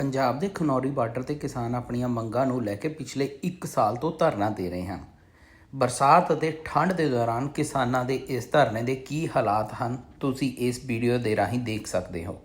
ਪੰਜਾਬ ਦੇ ਖਨੌਰੀ ਬਾਰਡਰ ਤੇ ਕਿਸਾਨ ਆਪਣੀਆਂ ਮੰਗਾਂ ਨੂੰ ਲੈ ਕੇ ਪਿਛਲੇ 1 ਸਾਲ ਤੋਂ ਧਰਨਾ ਦੇ ਰਹੇ ਹਨ। ਬਰਸਾਤ ਅਤੇ ਠੰਡ ਦੇ ਦੌਰਾਨ ਕਿਸਾਨਾਂ ਦੇ ਇਸ ਧਰਨੇ ਦੇ ਕੀ ਹਾਲਾਤ ਹਨ, ਤੁਸੀਂ ਇਸ ਵੀਡੀਓ ਦੇ ਰਾਹੀਂ ਦੇਖ ਸਕਦੇ ਹੋ।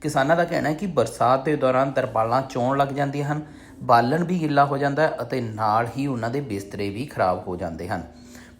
ਕਿਸਾਨਾਂ ਦਾ ਕਹਿਣਾ ਹੈ ਕਿ ਬਰਸਾਤ ਦੇ ਦੌਰਾਨ ਤਰਪਾਲਾਂ ਚੋਣ ਲੱਗ ਜਾਂਦੀਆਂ ਹਨ, ਬਾਲਣ ਵੀ ਗਿੱਲਾ ਹੋ ਜਾਂਦਾ ਹੈ ਅਤੇ ਨਾਲ ਹੀ ਉਹਨਾਂ ਦੇ ਬਿਸਤਰੇ ਵੀ ਖਰਾਬ ਹੋ ਜਾਂਦੇ ਹਨ।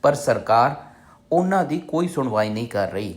ਪਰ ਸਰਕਾਰ ਉਹਨਾਂ ਦੀ ਕੋਈ ਸੁਣਵਾਈ ਨਹੀਂ ਕਰ ਰਹੀ।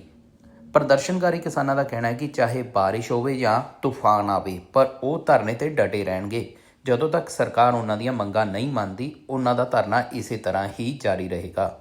ਪ੍ਰਦਰਸ਼ਨਕਾਰੀ ਕਿਸਾਨਾਂ ਦਾ ਕਹਿਣਾ ਹੈ ਕਿ ਚਾਹੇ ਬਾਰਿਸ਼ ਹੋਵੇ ਜਾਂ ਤੂਫਾਨ ਆਵੇ, ਪਰ ਉਹ ਧਰਨੇ ਤੇ ਡਟੇ ਰਹਿਣਗੇ। ਜਦੋਂ ਤੱਕ ਸਰਕਾਰ ਉਹਨਾਂ ਦੀਆਂ ਮੰਗਾਂ ਨਹੀਂ ਮੰਨਦੀ, ਉਹਨਾਂ ਦਾ ਧਰਨਾ ਇਸੇ ਤਰ੍ਹਾਂ ਹੀ ਜਾਰੀ ਰਹੇਗਾ।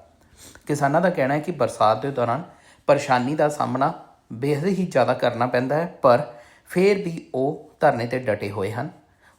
ਕਿਸਾਨਾਂ ਦਾ ਕਹਿਣਾ ਹੈ ਕਿ ਬਰਸਾਤ ਦੇ ਦੌਰਾਨ ਪਰੇਸ਼ਾਨੀ ਦਾ ਸਾਹਮਣਾ ਬੇਹੱਦ ਹੀ ਜ਼ਿਆਦਾ ਕਰਨਾ ਪੈਂਦਾ ਹੈ, ਪਰ ਫਿਰ ਵੀ ਉਹ ਧਰਨੇ ਤੇ ਡਟੇ ਹੋਏ ਹਨ।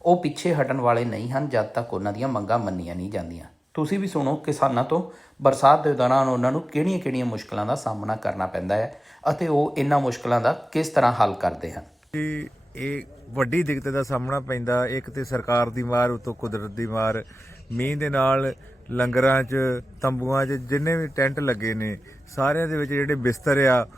ਉਹ ਪਿੱਛੇ ਹਟਣ ਵਾਲੇ ਨਹੀਂ ਹਨ, ਜਦ ਤੱਕ ਉਹਨਾਂ ਦੀਆਂ ਮੰਗਾਂ ਮੰਨੀਆਂ ਨਹੀਂ ਜਾਂਦੀਆਂ। ਤੁਸੀਂ ਵੀ ਸੁਣੋ ਕਿਸਾਨਾਂ ਤੋਂ, ਬਰਸਾਤ ਦੇ ਦੌਰਾਨ ਉਹਨਾਂ ਨੂੰ ਕਿਹੜੀਆਂ-ਕਿਹੜੀਆਂ ਮੁਸ਼ਕਲਾਂ ਦਾ ਸਾਹਮਣਾ ਕਰਨਾ ਪੈਂਦਾ ਹੈ ਅਤੇ ਉਹ ਇਹਨਾਂ ਮੁਸ਼ਕਲਾਂ ਦਾ ਕਿਸ ਤਰ੍ਹਾਂ ਹੱਲ ਕਰਦੇ ਹਨ? ਕਿ ਇਹ ਵੱਡੀ ਦਿੱਕਤ ਦਾ ਸਾਹਮਣਾ ਪੈਂਦਾ, ਇੱਕ ਤੇ ਸਰਕਾਰ ਦੀ ਮਾਰ, ਉਤੋਂ ਕੁਦਰਤ ਦੀ ਮਾਰ, ਮੀਂਹ ਦੇ ਨਾਲ ਲੰਗਰਾਂ 'ਚ, ਤੰਬੂਆਂ 'ਚ ਜਿੰਨੇ ਵੀ ਟੈਂਟ ਲੱਗੇ ਨੇ, ਸਾਰਿਆਂ ਦੇ ਵਿੱਚ ਜਿਹੜੇ ਬਿਸਤਰ ਆ,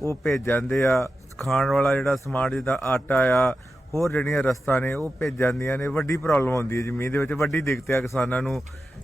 ਉਹ ਭੇਜ ਜਾਂਦੇ ਆ। ਖਾਣ ਵਾਲਾ ਜਿਹੜਾ ਸਮਾਨ, ਜਿੱਦਾਂ ਆਟਾ ਆ ਹੋਰ ਜਿਹੜੀਆਂ ਰਸਤਾ ਨੇ, ਉਹ ਭਿੱਜ ਜਾਂਦੀਆਂ ਨੇ, ਵੱਡੀ ਪ੍ਰੋਬਲਮ ਆਉਂਦੀ ਹੈ ਜੀ ਮੀਂਹ ਦੇ ਵਿੱਚ। ਵੱਡੀ ਦਿੱਕਤ ਆ ਕਿਸਾਨਾਂ ਨੂੰ।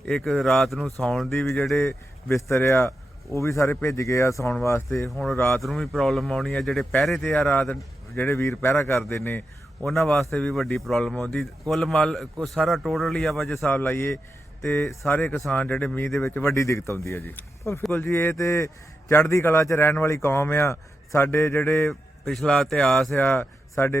ਇੱਕ ਰਾਤ ਨੂੰ ਸੌਣ ਦੀ ਵੀ ਜਿਹੜੇ ਬਿਸਤਰ ਆ, ਉਹ ਵੀ ਸਾਰੇ ਭਿੱਜ ਗਏ ਆ ਸੌਣ ਵਾਸਤੇ। ਹੁਣ ਰਾਤ ਨੂੰ ਵੀ ਪ੍ਰੋਬਲਮ ਆਉਣੀ ਆ, ਜਿਹੜੇ ਪਹਿਰੇ ਤੇ ਆ ਰਾਤ, ਜਿਹੜੇ ਵੀਰ ਪਹਿਰਾ ਕਰਦੇ ਨੇ, ਉਹਨਾਂ ਵਾਸਤੇ ਵੀ ਵੱਡੀ ਪ੍ਰੋਬਲਮ ਆਉਂਦੀ। ਕੁੱਲ ਮਾਲ, ਕੋ ਸਾਰਾ ਟੋਟਲ ਹੀ ਆਪਾਂ ਜੇ ਹਿਸਾਬ ਲਾਈਏ, ਤੇ ਸਾਰੇ ਕਿਸਾਨ ਜਿਹੜੇ ਮੀਂਹ ਦੇ ਵਿੱਚ ਵੱਡੀ ਦਿੱਕਤ ਆਉਂਦੀ ਹੈ ਜੀ। ਬਿਲਕੁਲ ਜੀ, ਇਹ ਤੇ ਚੜ੍ਹਦੀ ਕਲਾ 'ਚ ਰਹਿਣ ਵਾਲੀ ਕੌਮ ਆ। ਸਾਡੇ ਜਿਹੜੇ ਪਿਛਲਾ ਇਤਿਹਾਸ ਆ ਸਾਡੇ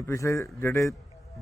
ਪਿਛਲੇ ਜਿਹੜੇ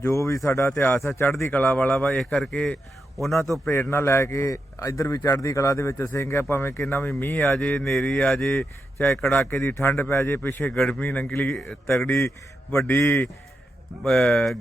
ਜੋ ਵੀ ਸਾਡਾ ਇਤਿਹਾਸ ਆ ਚੜ੍ਹਦੀ ਕਲਾ ਵਾਲਾ ਵਾ ਇਸ ਕਰਕੇ ਉਹਨਾਂ ਤੋਂ ਪ੍ਰੇਰਣਾ ਲੈ ਕੇ ਇੱਧਰ ਵੀ ਚੜ੍ਹਦੀ ਕਲਾ ਦੇ ਵਿੱਚ ਸਿੰਘ ਆ ਭਾਵੇਂ ਕਿੰਨਾ ਵੀ ਮੀਂਹ ਆ ਜੇ ਹਨੇਰੀ ਆ ਜੇ ਚਾਹੇ ਕੜਾਕੇ ਦੀ ਠੰਡ ਪੈ ਜੇ ਪਿੱਛੇ ਗਰਮੀ ਨੰਗਲੀ ਤਗੜੀ ਵੱਡੀ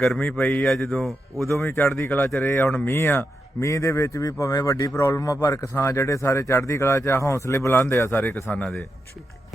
ਗਰਮੀ ਪਈ ਆ ਜਦੋਂ ਉਦੋਂ ਵੀ ਚੜ੍ਹਦੀ ਕਲਾ ਚ ਰਹੇ ਆ, ਹੁਣ ਮੀਂਹ ਆ। ਮੀਂਹ ਦੇ ਵਿੱਚ ਵੀ ਭਾਵੇਂ ਵੱਡੀ ਪ੍ਰੋਬਲਮ ਆ ਪਰ ਕਿਸਾਨ ਜਿਹੜੇ ਸਾਰੇ ਚੜ੍ਹਦੀ ਕਲਾ ਚ ਆ, ਹੌਸਲੇ ਬੁਲੰਦ ਆ ਸਾਰੇ ਕਿਸਾਨਾਂ ਦੇ।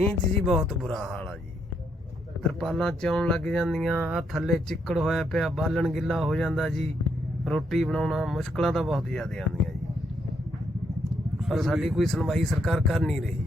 ਮੀਂਹ ਜੀ ਬਹੁਤ ਬੁਰਾ ਹਾਲ ਆ ਜੀ। ਤਰਪਾਲਾਂ ਚੌਣ ਲੱਗ ਜਾਂਦੀਆਂ ਆ ਥੱਲੇ ਚਿੱਕੜ ਹੋਇਆ ਪਿਆ ਬਾਲਣ ਗਿੱਲਾ ਹੋ ਜਾਂਦਾ ਜੀ। ਰੋਟੀ ਬਣਾਉਣਾ ਮੁਸ਼ਕਲਾਂ ਤਾਂ ਬਹੁਤ ਜ਼ਿਆਦਾ ਆਉਂਦੀਆਂ ਜੀ। ਪਰ ਸਾਡੀ ਕੋਈ ਸੁਣਵਾਈ ਸਰਕਾਰ ਕਰ ਨਹੀਂ ਰਹੀ।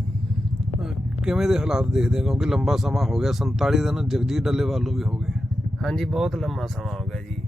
ਕਿਵੇਂ ਦੇ ਹਾਲਾਤ ਦੇਖਦੇ ਹੋ? ਕਿਉਂਕਿ ਲੰਬਾ ਸਮਾਂ ਹੋ ਗਿਆ 47 ਦਿਨ ਜਗਜੀਤ ਡੱਲੇਵਾਲ ਨੂੰ ਵੀ ਹੋ ਗਏ। ਹਾਂਜੀ ਬਹੁਤ ਲੰਮਾ ਸਮਾਂ ਹੋ ਗਿਆ ਜੀ।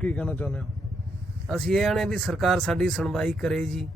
ਕੀ ਕਹਿਣਾ ਚਾਹੁੰਦੇ ਹੋ? ਅਸੀਂ ਇਹ ਆਣੇ ਵੀ ਸਰਕਾਰ ਸਾਡੀ ਸੁਣਵਾਈ ਕਰੇ ਜੀ।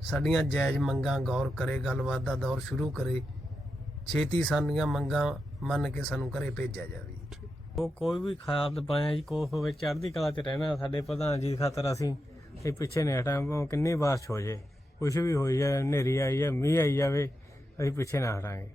ਸਾਡੀਆਂ ਜਾਇਜ਼ ਮੰਗਾਂ ਗੌਰ ਕਰੇ ਗੱਲਬਾਤ ਦਾ ਦੌਰ ਸ਼ੁਰੂ ਕਰੇ। ਛੇਤੀ ਸਾਡੀਆਂ ਮੰਗਾਂ ਮੰਨ ਕੇ ਸਾਨੂੰ ਘਰੇ ਭੇਜਿਆ ਜਾਵੇ। ਉਹ ਕੋਈ ਵੀ ਖਰਾਬ ਪਾਇਆ ਜੀ ਕੋਹ ਹੋਵੇ, ਚੜ੍ਹਦੀ ਕਲਾ 'ਚ ਰਹਿਣਾ ਸਾਡੇ ਪ੍ਰਧਾਨ ਜੀ ਖਾਤਰ ਅਸੀਂ, ਇਹ ਪਿੱਛੇ ਨਹੀਂ ਹਟਾਂਗੇ ਕਿੰਨੀ ਬਾਰਿਸ਼ ਹੋ ਜੇ ਕੁਝ ਵੀ ਹੋਈ ਜਾਏ, ਹਨੇਰੀ ਆਈ ਜਾਏ, ਮੀਂਹ ਆਈ ਜਾਵੇ, ਅਸੀਂ ਪਿੱਛੇ ਨਾ ਹਟਾਂਗੇ।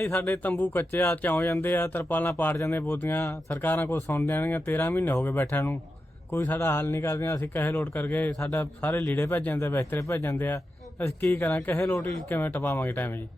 ਇਹ ਸਾਡੇ ਤੰਬੂ ਕੱਚੇ ਆ, ਚੌਂ ਜਾਂਦੇ ਆ, ਤਰਪਾਲਾਂ ਪਾੜ ਜਾਂਦੇ ਬੋਦੀਆਂ, ਸਰਕਾਰਾਂ ਕੋਲ ਸੁਣ ਦੇਣਗੀਆਂ 13 ਮਹੀਨੇ ਹੋ ਗਏ ਬੈਠਿਆਂ ਨੂੰ। ਕੋਈ ਸਾਡਾ ਹੱਲ ਨਹੀਂ ਕਰਦੇ, ਅਸੀਂ ਕਹੇ ਲੋਟ ਕਰਕੇ ਸਾਡਾ ਸਾਰੇ ਲੀੜੇ ਭੱਜ ਜਾਂਦੇ, ਬਿਸਤਰੇ ਭੱਜ ਜਾਂਦੇ ਆ। ਅਸੀਂ ਕੀ ਕਰਾਂ, ਕਹੇ ਲੋਟ ਕਿਵੇਂ ਟਪਾਵਾਂਗੇ ਟਾਈਮ ਜੀ?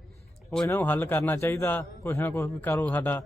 ਉਹ ਇਹਨਾਂ ਨੂੰ ਹੱਲ ਕਰਨਾ ਚਾਹੀਦਾ ਕੁਛ ਨਾ ਕੁਛ ਵੀ ਕਰੋ ਸਾਡਾ।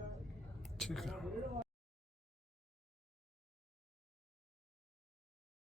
ਠੀਕ ਹੈ